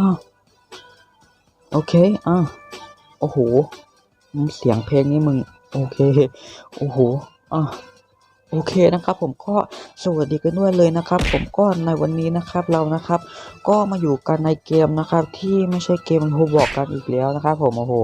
อ้าวโอเคอะโอ้โหมึงเสียงเพลงนี้มึง โอเค โอ้โหอะโอเคนะครับ ผมก็สวัสดีกันด้วยเลยนะครับ ผมก็ในวันนี้นะครับเรานะครับ ก็มาอยู่กันในเกมนะครับ ที่ไม่ใช่เกมโฮบอกกันอีกแล้วนะครับ ผมโอ้โห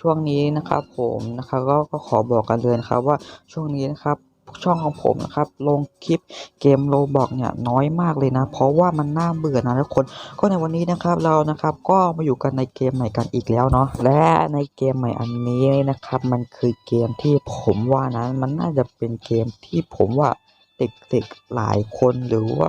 ช่วงนี้นะครับ ผมนะครับก็ก็ขอบอกกันเลยนะครับว่าช่วงนี้นะครับ ช่องของผมนะครับ ลงคลิปเกมโลบอกเนี่ยน้อยมากเลยนะ เพราะว่ามันน่าเบื่อนะทุกคนก็ในวันนี้นะครับเรานะครับก็มาอยู่กันในเกมใหม่กันอีกแล้วเนาะและในเกมใหม่อันนี้นะครับ มันคือเกมที่ผมว่านะมันน่าจะเป็นเกมที่ผมว่าเด็กๆหลายคนหรือว่า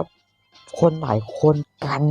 คนหลายคนกัน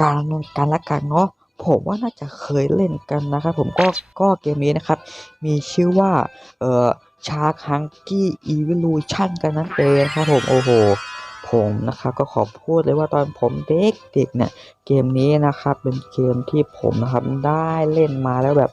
การกันละกันเนาะผมว่าน่าจะเคยเล่นกันนะครับ ผมก็ก็เกมนี้นะครับ มีชื่อว่าเอ่อ ชาคังกี้อีวิลูชันกันนั่นเองครับผมโอ้โห ผมนะครับก็ขอพูดเลยว่าตอนผมเด็กเด็กเนี่ยเกมนี้นะครับเป็นเกมที่ผมนะครับได้เล่นมาแล้วแบบ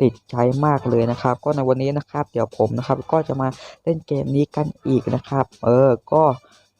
ติดใจมากเลยนะครับ ก็ในวันนี้นะครับ เดี๋ยวผมนะครับ ก็จะมาเล่นเกมนี้กันอีกนะครับ เออก็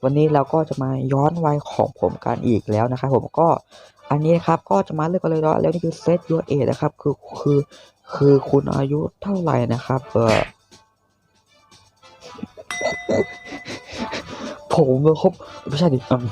วันนี้เราก็จะมาย้อนวัยของผมกันอีกแล้วนะครับ ผมก็อันนี้นะครับก็จะมาเลือกกันเลยเนาะแล้วนี่คือ set your age นะครับคือคือคือคุณอายุเท่าไหร่นะครับ เออ ผมนะครับไม่ใช่ดิอืม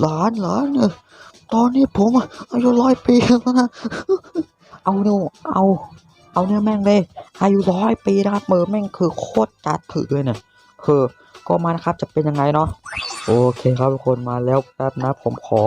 หลานหลานเนี่ยตอนนี้ผมอายุร้อยปีแล้วนะเอาเนี่เอาเอาเนี่ยแม่งเลย อายุร้อยปีนะครับมือแม่งคือโคตรจัดถือเลยเนี่ยคือก็มานะครับจะเป็นยังไงเนาะโอเคครับทุกคนมาแล้วแป๊บนะผมขอ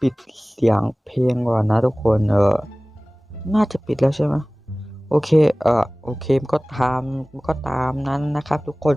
ปิดเสียงเพลงก่อนนะทุกคนเออน่าจะปิดแล้วใช่ไหม โอเค เออโอเคมันก็ตามมันก็ตามนั้นนะครับทุกคน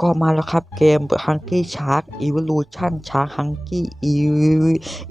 ก็มาแล้วครับเกม Hungry Shark Evolution Shark Hungry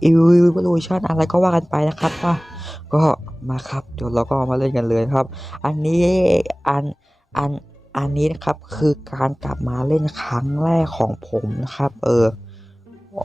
Evolution อะไรก็ว่ากันไปนะครับว่า ก็มาครับ เดี๋ยวเราก็มาเล่นกันเลยครับ อันนี้ อัน อัน อันนี้นะครับ คือการกลับมาเล่นครั้งแรกของผมนะครับ เออ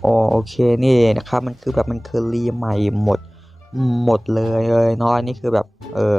อ๋อโอเค นี่นะครับ มันคือแบบมันคือรีใหม่หมด หมดเลยเลยเนาะอันนี้คือแบบ เออ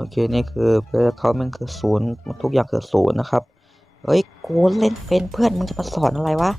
โอเค นี่คือเพื่อเขามันคือศูนย์ทุกอย่างคือศูนย์นะครับ เฮ้ย กูเล่นเป็นเพื่อนมึงจะมาสอนอะไรวะ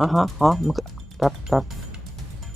อะฮะอ๋อมึงก็แป๊บแป๊บ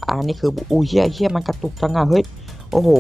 อันนี้คืออู้เฮี้ยเฮี้ยมันกระตุกจังอะเฮ้ย โอ้โห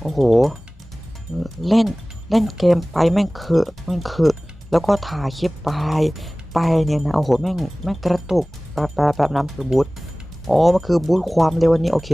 โอ้โห เล่นเล่นเกมไปแม่งคือแม่งคือ แล้วก็ถ่ายคลิปไปไปเนี่ยนะ โอ้โห แม่งแม่งกระตุกแป๊บแป๊บแป๊บน้ำคือบูทอ๋อ มันคือบูทความเร็ววันนี้ โอเค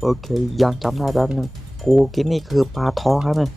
โอเค ยังจำได้แป๊บนึง กูกินนี่คือปลาท้องครับเนี่ย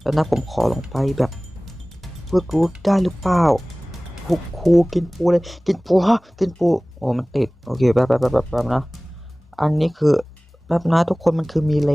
แล้วนะผมขอลงไปแบบเพื่อรู้ได้หรือเปล่าคูครูกินปูเลย กินปูฮะกินปูโอ้มันติดโอเคแป๊บแป๊บแป๊บแป๊บนะ อันนี้คือแป๊บนะทุกคนมันคือมีเล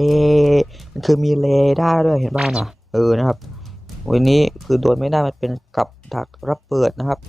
มันคือมีเลได้ด้วยเห็นบ้างนะเออนะครับวันนี้คือโดนไม่ได้มันเป็นกับดักรับเปิดนะครับ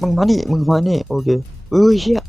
มึงมานี่มึงมานี่โอเคเอ้ยเชี่ย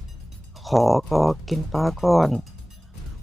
ขอขอกินปลาก่อน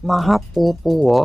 มาฮับปูปูเหรอ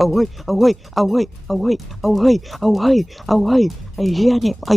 เอาเฮ้ย เอาเฮ้ย เอาเฮ้ย เอาเฮ้ย เอาเฮ้ย เอาเฮ้ย เอาเฮ้ย ไอ้เหี้ยนี่ไอ้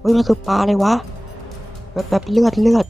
เฮ้ยมันคือปลาอะไรวะ แบบแบบเลือดเลือด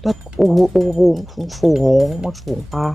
เลือดโอ้โหโอ้โหฝูงฝูงมันฝูงปลา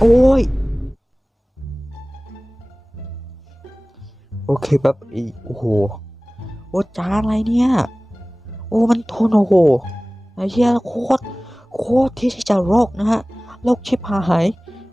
โอ้ย โอเคแบบอีโอ้โห โอ้จานอะไรเนี่ย โอ้มันทนโอ้โห ไอ้เหี้ยโคตรโคตรที่จะโรคนะฮะ โรคชิบหาย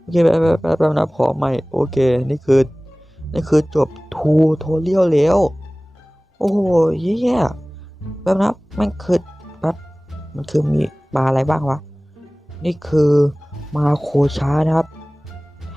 อเคแบบแบบแบบแบนะพอใหม่โอเคนี่คือนี่คือจบทูโทเรียลแล้วโอ้โหเยี่ยแบบนะมันคือแบบมันคือมีปลาอะไรบ้างวะนี่คือมาโคชานะครับ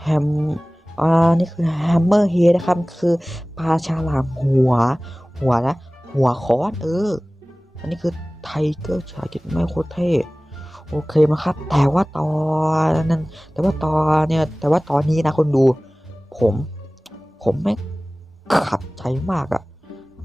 แฮมอ่านี่คือแฮมเมอร์เฮดนะครับคือปลาฉลามหัว หัวนะ หัวคอนเออ อันนี้คือไทเกอร์ชาเก็ตไม่โคตรเท่ โอเคมาครับ แต่ว่าตอนนั้น แต่ว่าตอนเนี่ย แต่ว่าตอนนี้นะคนดู ผม ผมไม่ขัดใจมากอะ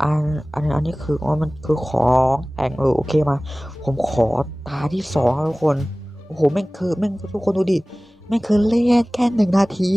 อันอันอันนี้คืออ๋อมันคือของแต่งเออโอเคมา ผมขอตาที่สองทุกคน โอ้โหแม่งคือแม่งทุกคนดูดิแม่งคือเล่นแค่หนึ่งนาที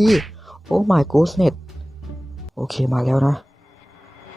โอ้ my goodness โอเคมาแล้วนะ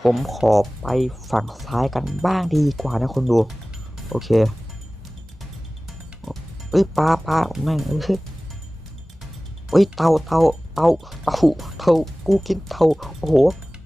ผมขอไปฝั่งซ้ายกันบ้างดีกว่านะคนดู โอเค เอ้ยปลาปลาแม่งเอ้ยเอ้ยเต่าเต่าเต่าเต่าเต่ากูกินเต่าโอ้โห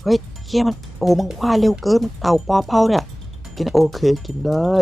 เฮ้ยเชี่ยมันโอ้มึงว่าเร็วเกินมึงเต่าปอเป้าเนี่ยกินโอเคกินได้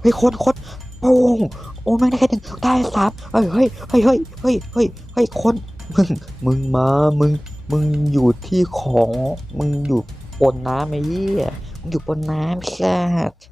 เฮ้ยคนคนโป้งโอ้แม่งได้แค่หนึ่งได้สามเฮ้ยเฮ้ยเฮ้ยเฮ้ยเฮ้ยเฮ้ยเฮ้ยคนมึงมึงมามึงมึงอยู่ที่ของมึงอยู่บนน้ำไอ้เหี้ยมึงอยู่บนน้ำสัตว์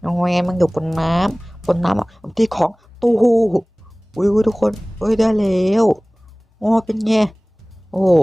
เอาแวมึงอยู่บนน้ำบนน้ำอะที่ของ ตู้หูอุ้ยทุกคนเอ้ยได้แล้วโอ้เป็นไงโอ้โห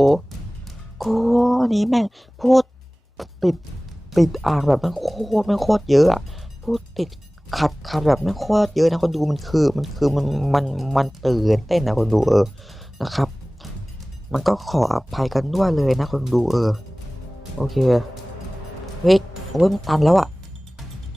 โคนี้แม่งพูดติดติดอ่างแบบไมันโคตรไม่โคตรเยอะอะพูดติดขัดขัดแบบไม่โคตรเยอะนะคนดูมันคือมันคือมันมันมันตื่นเต้นนะคนดูเออนะครับ มันก็ขออภัยกันด้วยเลยนะคนดูเออ โอเคเฮ้ยโอ้ยมันตันแล้วอะ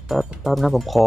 แป๊บแป๊บนะผมขอ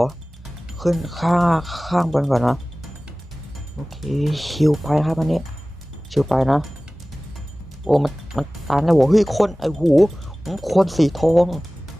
ขึ้นข้างข้างบนก่อนนะ โอเคชิวไปครับอันนี้ชิวไปนะ โอ้มันมันตันแล้วโว้เฮ้ยคนไอ้หูคนสีทอง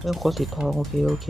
เรื่องคนสีทองโอเคโอเค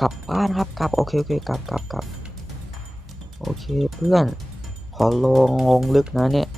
กลับบ้านครับกลับโอเคโอเคกลับกลับกลับโอเคเพื่อน ขอลงงลึกนะเนี่ย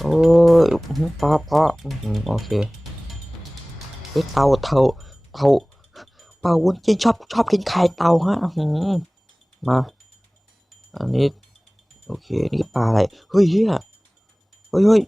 โอ้ยอื้อหือปลาปลาโอเคเฮ้ยเตาเตาเตา เปาวุ้นจินชอบชอบกินไข่เต่าฮะหือมา อันนี้ โอเค นี่ปลาอะไร เฮ้ยเฮียเฮ้ยเฮ้ย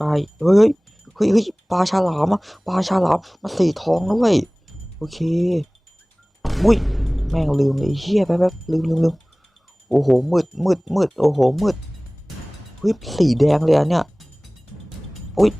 ปลาเฮ้ยเฮ้ยเฮ้ยเฮ้ยปลาฉลามอะปลาฉลามมาสีทองด้วย โอเคอุ้ยแม่งลืมเลยเฮียแป๊บแป๊บลืมลืมลืมโอ้โหมืดมืดมืดโอ้โหมืดเฮ้ยสีแดงเลยอะเนี่ยอุ้ย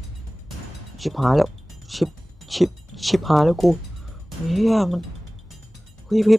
ชิบหายแล้ว ชิบชิบชิบหายแล้วกูเฮียมัน เฮ้ยเฮ้ย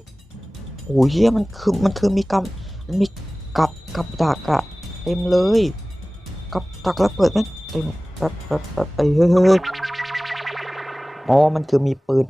โอ้ยเฮียมันคือมันคือมีกำมันมีกับกับดักอะเต็มเลย กับดักแล้วเปิดแม่งเต็มแป๊บแป๊บแป๊บไอ้เฮ้ยเฮ้ยอ๋อมันคือมีปืน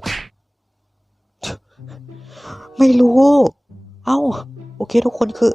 ไม่รู้ เอ้า โอเคทุกคนคือ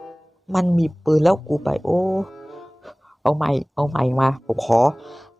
มันมีปืนแล้วกูไป โอ้ เอาใหม่ เอาใหม่มา ผมขอ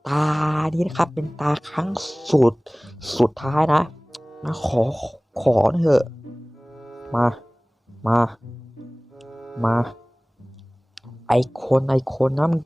ตานี้นะครับ เป็นตาครั้งสุด สุดท้ายนะนะขอ ขอเถอะ มา มา มา ไอคนไอคนนะมึง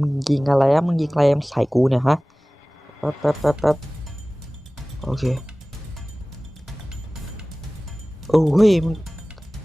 มึงยิงอะไรอะมึงยิงอะไรมึงใส่กูเนี่ยฮะแป๊บแป๊บแป๊บแป๊บโอเคโอ้เฮ้ยมึง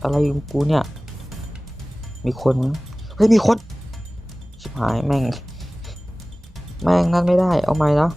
อะไรของกูเนี่ย มีคนมั้งเฮ้ยมีคนชิบหายแม่ง แม่งนั่นไม่ได้เอาใหม่นะ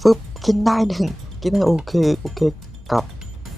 ฟึบกินได้หนึ่งกินได้โอเคโอเค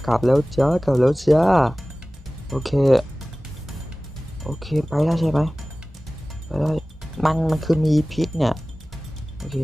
กลับแล้วจ้ากลับแล้วจ้าโอเค โอเคไปได้ใช่ไหมไปได้มันมันคือมีพิษเนี่ย โอเค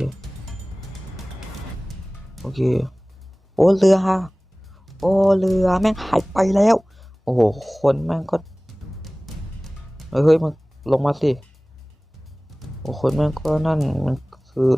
โอเค โอ้เรือฮะโอ้เรือแม่งหายไปแล้ว โอ้โห คนแม่งก็เฮ้ยเฮ้ยมันลงมาสิ โอ้คนแม่งก็นั่นมันคือ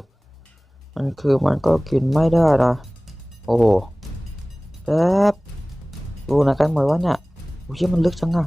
มันคือมันก็กินไม่ได้นะ โอ้โหแป๊บ ดูนะกันหมดว่าเนี่ยโอ้ยมันลึกจังอะ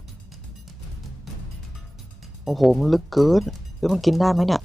โอ้โห มันลึกเกินเฮ้ยมันกินได้ไหมเนี่ย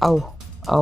เอา เอา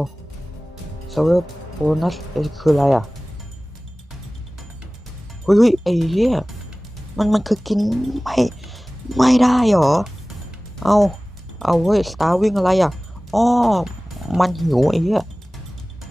ซเวอร์โบนัสคืออะไรอะ เฮ้ยเฮ้ยไอ้เหี้ย มันมันคือกินไม่ ไม่ได้หรอ เอา เอาเว้ย สตาร์วิ่งอะไรอะอ้อมันหิวไอ้เหี้ย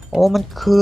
โอ้ มันคือ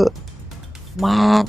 มัน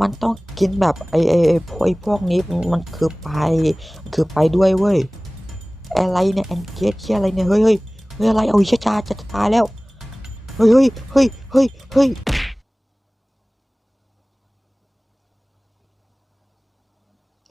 มันต้อง กินแบบไอ้ไอ้ไอพวกไอ้พวกนี้มันคือไปคือไปด้วยเว้ยอะไรเนี่ยแอนเกสเชี่ยอะไรเนี่ยเฮ้ยเฮ้ยเฮ้ยอะไรเอาอีชจาจะตายแล้วเฮ้ยเฮ้ยเฮ้ยเฮ้ยเฮ้ย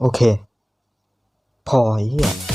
โอเค พออ้เหี้ย